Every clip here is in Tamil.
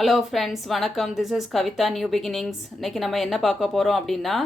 ஹலோ ஃப்ரெண்ட்ஸ் வணக்கம். This is Kavitha new beginnings இன்றைக்கி நம்ம என்ன பார்க்க போகிறோம் அப்படின்னா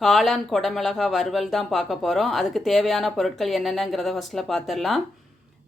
காளான் கொடமிளகா வறுவல் தான் பார்க்க போகிறோம் அதுக்கு தேவையான பொருட்கள் என்னென்னங்கிறத ஃபஸ்ட்டில் பார்த்துடலாம்.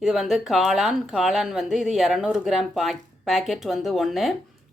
இது வந்து காளான். காளான் வந்து இது இரநூறு கிராம் பா பேக்கெட் வந்து ஒன்று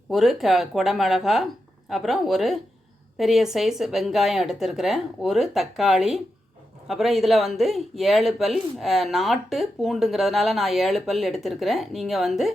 ஒரு க கொடமிளகா அப்புறம் ஒரு பெரிய சைஸ் வெங்காயம் எடுத்துருக்கிறேன். ஒரு தக்காளி அப்புறம் இதில் வந்து ஏழு பல் நாட்டு பூண்டுங்கிறதுனால நான் ஏழு பல் எடுத்திருக்கிறேன். நீங்கள் வந்து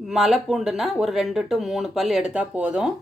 மலை பூண்டுனா ஒரு ரெண்டு டு மூணு பல் எடுத்தால் போதும்.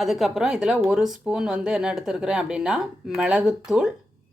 அதுக்கப்புறம் இதில் ஒரு ஸ்பூன் வந்து என்ன எடுத்துருக்குறேன் அப்படின்னா மிளகுத்தூள்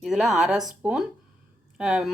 இதில் அரை ஸ்பூன்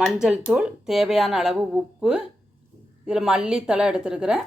மஞ்சள் தூள் தேவையான அளவு உப்பு இதில் மல்லித்தலை எடுத்துருக்குறேன்.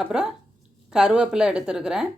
அப்புறம் கருவேப்பிலை எடுத்துருக்குறேன்.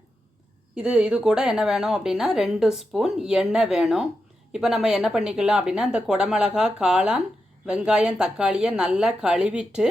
இது இது கூட என்ன வேணும் அப்படின்னா ரெண்டு ஸ்பூன் எண்ணெய் வேணும். இப்போ நம்ம என்ன பண்ணிக்கலாம் அப்படின்னா இந்த குடமிளகா காளான் வெங்காயம் தக்காளியை நல்லா கழுவிட்டு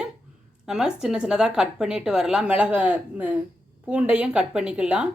நம்ம சின்ன சின்னதாக கட் பண்ணிட்டு வரலாம். மிளக பூண்டையும் கட் பண்ணிக்கலாம்.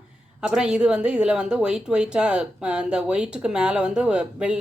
அப்புறம் இது வந்து இதில் வந்து ஒயிட் ஒயிட்டாக அந்த ஒயிட்டுக்கு மேலே வந்து வெள்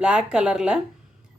பிளாக் கலரில்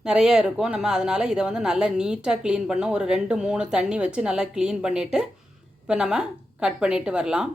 நிறைய இருக்கும். நம்ம அதனால் இதை வந்து நல்லா நீட்டாக க்ளீன் பண்ணோம் ஒரு ரெண்டு மூணு தண்ணி வச்சு நல்லா க்ளீன் பண்ணிவிட்டு இப்போ நம்ம கட் பண்ணிட்டு வரலாம்.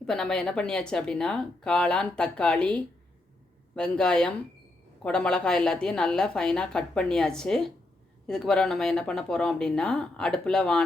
இப்போ நம்ம என்ன பண்ணியாச்சு அப்படின்னா காளான் தக்காளி வெங்காயம் குடமிளகாய் எல்லாத்தையும் நல்லா ஃபைனாக கட் பண்ணியாச்சு. இதுக்கு பிறகு நம்ம என்ன பண்ண போகிறோம் அப்படின்னா அடுப்பில் வா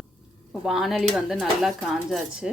வானலி வந்து நல்லா காஞ்சாச்சு.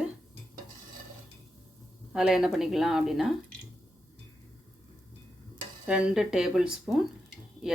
அதில் என்ன பண்ணிக்கலாம் அப்படின்னா ரெண்டு டேபிள் ஸ்பூன்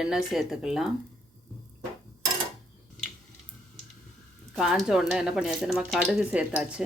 எண்ணெய் சேர்த்துக்கலாம். காஞ்ச உடனே என்ன பண்ணியாச்சு நம்ம கடுகு சேர்த்தாச்சு.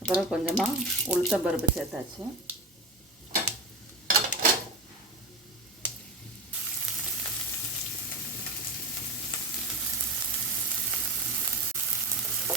அப்புறம் கொஞ்சமாக உளுத்தம்பருப்பு சேர்த்தாச்சு.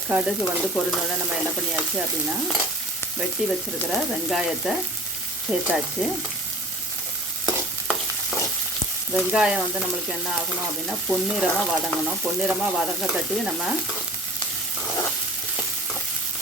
கடுகு வந்து பொருந்தோடனே நம்ம என்ன பண்ணியாச்சு அப்படின்னா வெட்டி வச்சுருக்கிற வெங்காயத்தை சேர்த்தாச்சு. வெங்காயம் வந்து நம்மளுக்கு என்ன ஆகணும் அப்படின்னா பொன்னிறமாக வதங்கணும். பொன்னிறமாக வதங்க தட்டி நம்ம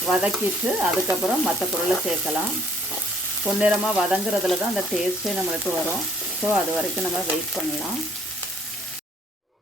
வதக்கிட்டு அதுக்கப்புறம் மற்ற பொருளை சேர்க்கலாம். பொன்னிறமாக வதங்குறதுல தான் அந்த டேஸ்ட்டே நம்மளுக்கு வரும். ஸோ அது வரைக்கும் நம்ம வெயிட் பண்ணலாம்.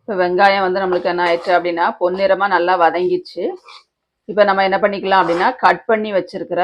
இப்போ வெங்காயம் வந்து நம்மளுக்கு என்ன ஆயிடுச்சு அப்படின்னா பொன்னிறமாக நல்லா வதங்கிச்சு இப்போ நம்ம என்ன பண்ணிக்கலாம் அப்படின்னா கட் பண்ணி வச்சிருக்கிற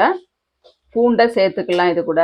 பூண்டை சேர்த்துக்கலாம் இது கூட.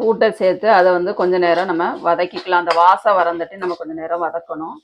பூட்டை சேர்த்து அதை வந்து கொஞ்ச நேரம் நம்ம வதக்கிக்கலாம். அந்த வாசம் வரந்துட்டு நம்ம கொஞ்ச நேரம் வதக்கணும்.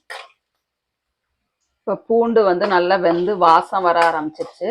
இப்போ பூண்டு வந்து நல்லா வெந்து வாசம் வர ஆரம்பிச்சிருச்சு.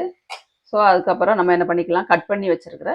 ஸோ அதுக்கப்புறம் நம்ம என்ன பண்ணிக்கலாம் கட் பண்ணி வச்சிருக்கிற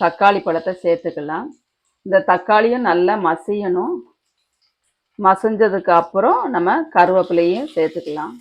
தக்காளி பழத்தை சேர்த்துக்கலாம். இந்த தக்காளியும் நல்லா மசியணும். மசிஞ்சதுக்கு அப்புறம் நம்ம கருவேப்பிலையும் சேர்த்துக்கலாம்.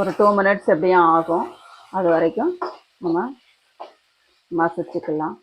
ஒரு டூ மினிட்ஸ் எப்படியும் ஆகும். அது வரைக்கும் நம்ம மசிச்சுக்கலாம்.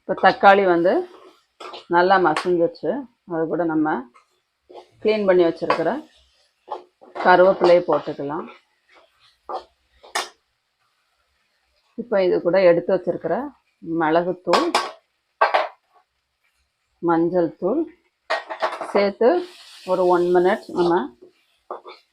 இப்போ தக்காளி வந்து நல்லா மசிஞ்சிச்சு அது கூட நம்ம க்ளீன் பண்ணி வச்சிருக்கிற கருவேப்பிலையை போட்டுக்கலாம். இப்போ இது கூட எடுத்து வச்சிருக்கிற மிளகுத்தூள் மஞ்சள் தூள் சேர்த்து ஒரு ஒன் மினிட் நம்ம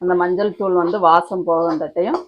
அந்த மஞ்சள் தூள் வந்து வாசம் போகின்றட்டையும்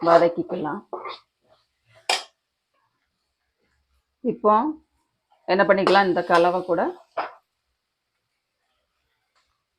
வதக்கிக்கலாம். இப்போ என்ன பண்ணிக்கலாம்? இந்த கலவை கூட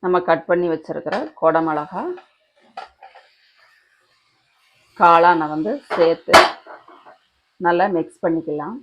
நம்ம கட் பண்ணி வச்சிருக்கிற கொடமிளகா காளானை வந்து சேர்த்து நல்லா மிக்ஸ் பண்ணிக்கலாம்.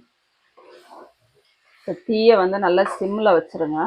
இப்போ தீயை வந்து நல்லா சிம்மில் வச்சுருங்க.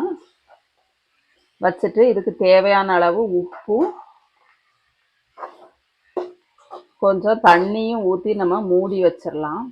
வச்சுட்டு இதுக்கு தேவையான அளவு உப்பு கொஞ்சம் தண்ணியும் ஊற்றி நம்ம மூடி வச்சிடலாம்.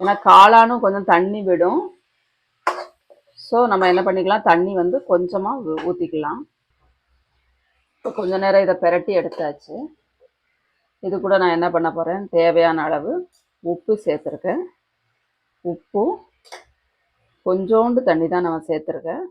ஏன்னா காளானும் கொஞ்சம் தண்ணி விடும். ஸோ நம்ம என்ன பண்ணிக்கலாம்? தண்ணி வந்து கொஞ்சமாக ஊற்றிக்கலாம் இப்போ கொஞ்ச நேரம் இதை பெரட்டி எடுத்தாச்சு. இது கூட நான் என்ன பண்ண போகிறேன் தேவையான அளவு உப்பு சேர்த்துருக்கேன். உப்பு கொஞ்சோண்டு தண்ணி தான் நம்ம சேர்த்துருக்கேன்.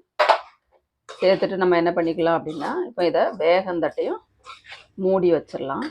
சேர்த்துட்டு நம்ம என்ன பண்ணிக்கலாம் அப்படின்னா இப்போ இதை வேகந்தட்டையும் மூடி வச்சிடலாம்.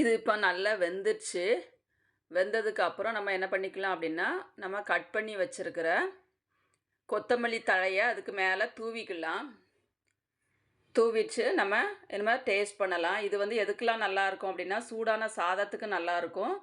இது இப்போ நல்லா வெந்துடுச்சு. வெந்ததுக்கு அப்புறம் நம்ம என்ன பண்ணிக்கலாம் அப்படின்னா நம்ம கட் பண்ணி வச்சிருக்கிற கொத்தமல்லி தழையை அதுக்கு மேலே தூவிக்கலாம். தூவிச்சு நம்ம இனிமேல் டேஸ்ட் பண்ணலாம். இது வந்து எதுக்கெலாம் நல்லாயிருக்கும் அப்படின்னா சூடான சாதத்துக்கு நல்லாயிருக்கும்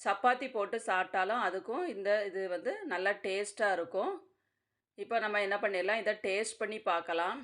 சப்பாத்தி போட்டு சாப்பிட்டாலும் அதுக்கும் இந்த இது வந்து நல்லா டேஸ்ட்டாக இருக்கும். இப்போ நம்ம என்ன பண்ணிடலாம்? இதை டேஸ்ட் பண்ணி பார்க்கலாம்.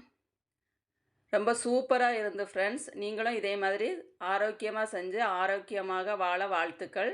ரொம்ப சூப்பராக இருந்து ஃப்ரெண்ட்ஸ் நீங்களும் இதே மாதிரி ஆரோக்கியமாக செஞ்சு ஆரோக்கியமாக வாழ வாழ்த்துக்கள்.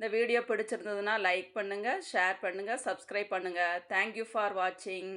இந்த வீடியோ பிடிச்சிருந்ததுன்னா லைக் பண்ணுங்கள் ஷேர் பண்ணுங்கள் சப்ஸ்கிரைப் பண்ணுங்கள் தேங்க்யூ ஃபார் வாட்சிங்